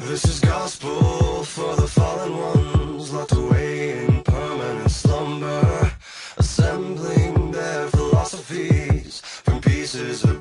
This is gospel for the fallen ones, locked away in permanent slumber, assembling their philosophies from pieces of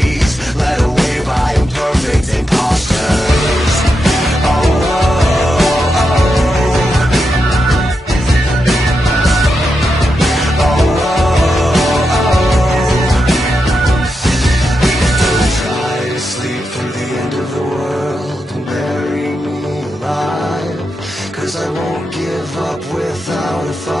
the fire.